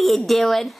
are you doing?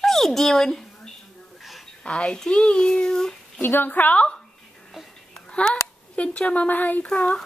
What are you doing? I see you. You gonna crawl? Huh? You gonna show mama how you crawl?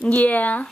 Yeah.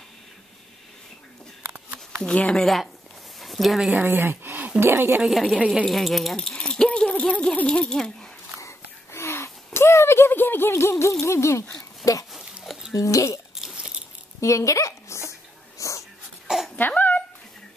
Give me that. Give me, give me, give me. Give me, give me, give me, give me, give me, give me, give me. Give me, give me, give me, give me, give me, give me. Give me, give me, give me, give me, give me, give me, give me, give me. There. Get it. You gonna get it?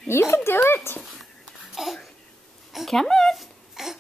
You can do it. Come on.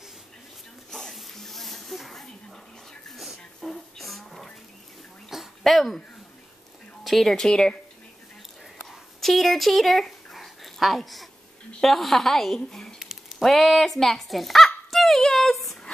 Boom. Cheater, cheater. Cheater, cheater. Hi. Hi. Where's Maxton? Ah, there he is.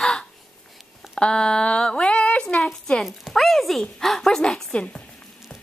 Uh, where's Maxton? Where is he? Where's Maxton?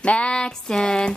Maxton.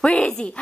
Where is he?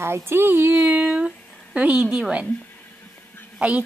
I see you. What are you doing? Are you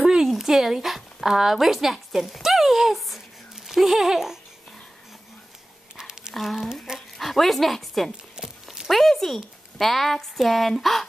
where are you, Tilly? Uh, where's Maxton? There he is. Yeah. Uh, where's Maxton? Where is he? Maxton.